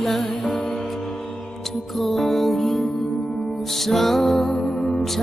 Like to call you sometime.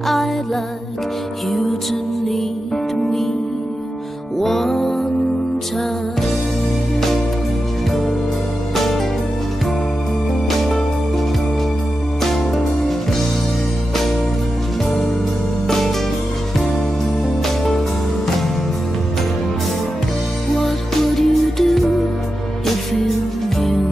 I'd like you to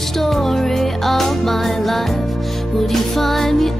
story of my life? Would you find me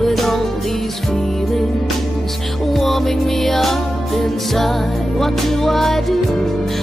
with all these feelings warming me up inside? What do I do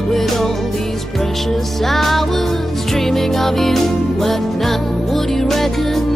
with all these precious hours dreaming of you at night? Would you recognize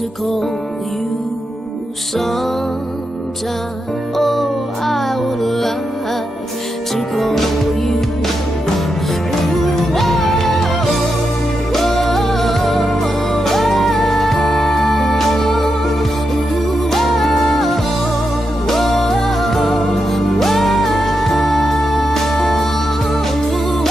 to call you sometime. Oh, I would like to call.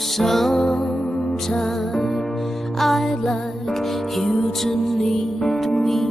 Sometime I'd like you to need me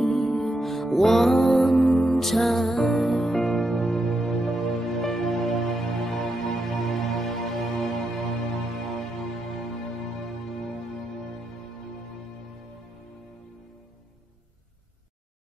one time.